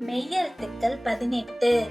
மெய்யெழுத்துக்கள் பதினெட்டு.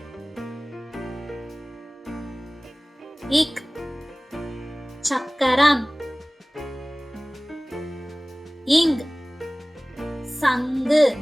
இக். சக்கரம். இங். சங்கு.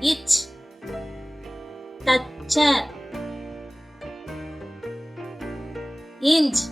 இச். தச்சர் இஞ்ச்.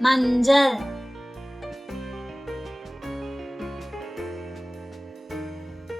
மஞ்சள்.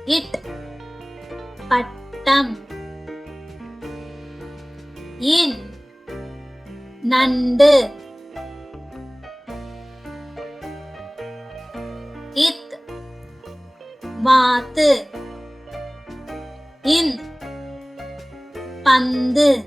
இட். பட்டம். இன். நண்டு. இத். வாத்து. இன். பந்து.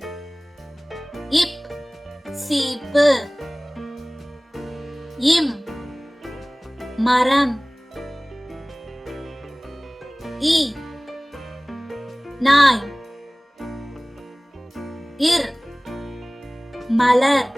இப். சீப்பு. இம். மரம். இ. நாய். இர். மலர்.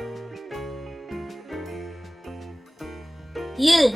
இல்.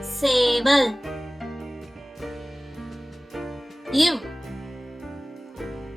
சேவல். இவ்.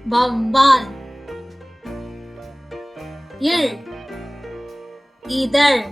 வவ்வால் இல் இதழ்.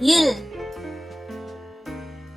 இல்.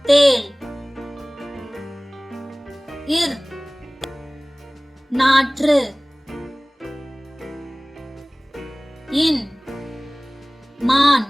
தேல் இர். நாற்று. இன். மான்.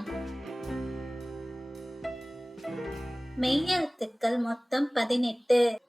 மெய்யெழுத்துக்கள் மொத்தம் பதினெட்டு.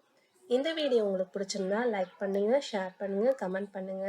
இந்த வீடியோ உங்களுக்கு பிடிச்சிருந்தா லைக் பண்ணுங்க ஷேர் பண்ணுங்க கமெண்ட் பண்ணுங்க.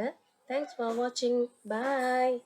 தேங்க்ஸ் ஃபார் வாட்சிங் பாய்